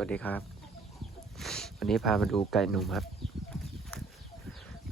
วัสดีครับ วันนี้พามาดูไก่หนุ่มครับ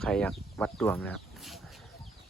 ใครอยากวัดดวงนะครับ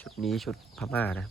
ชุดนี้ชุดพม่านะ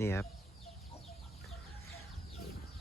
นี่ครับ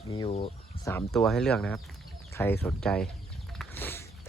มีอยู่สามตัวให้เลือกนะครับ ใครสนใจ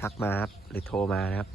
ทักมาครับ หรือโทรมานะครับ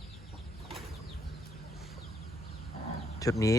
ชุดนี้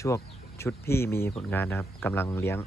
ช่วงชุดพี่มีผลงานนะครับกำลังเลี้ยง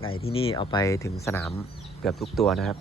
ไก่ที่นี่เอาไปถึงสนามเกือบทุกตัวนะครับ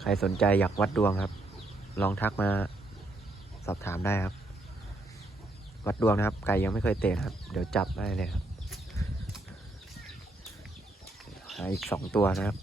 ใครสนใจอยากวัดดวงครับ ลองทักมาสอบถามได้ครับ วัดดวงนะครับ ไก่ยังไม่เคยเตะนะครับ เดี๋ยวจับได้เลยครับหาอีกสองตัวนะครับ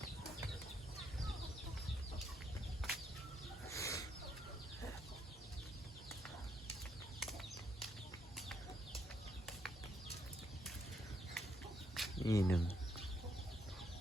นี่หนึ่ง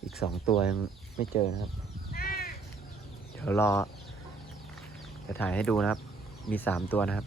อีกสองตัวยังไม่เจอนะครับ เดี๋ยวรอ จะถ่ายให้ดูนะครับ มีสามตัวนะครับ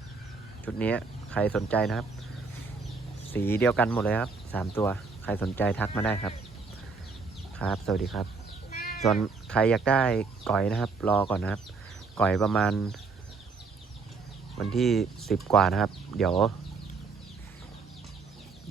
ชุดนี้ใครสนใจนะครับ สีเดียวกันหมดเลยครับสามตัวใครสนใจทักมาได้ครับ ครับ สวัสดีครับ ส่วนใครอยากได้ก่อยนะครับ รอก่อนนะครับ ก่อยประมาณ วันที่สิบกว่านะครับ เดี๋ยว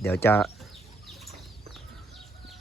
เดี๋ยวจะ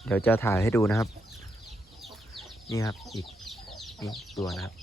เดี๋ยวจะถ่ายให้ดูนะครับ นี่ครับอีกนี่ตัวนะครับ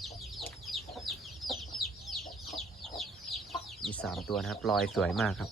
มีสามตัวนะครับรอยสวยมากครับ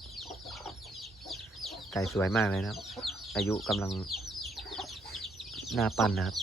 ไก่สวยมากเลยนะครับ อายุกำลังหน้าปั้นนะครับ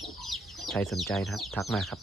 ใครสนใจนะครับ ทักมาครับ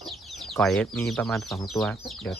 ก่อยมีประมาณสองตัว เดี๋ยว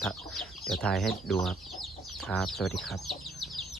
เดี๋ยวถ่ายให้ดูครับ ครับ สวัสดีครับ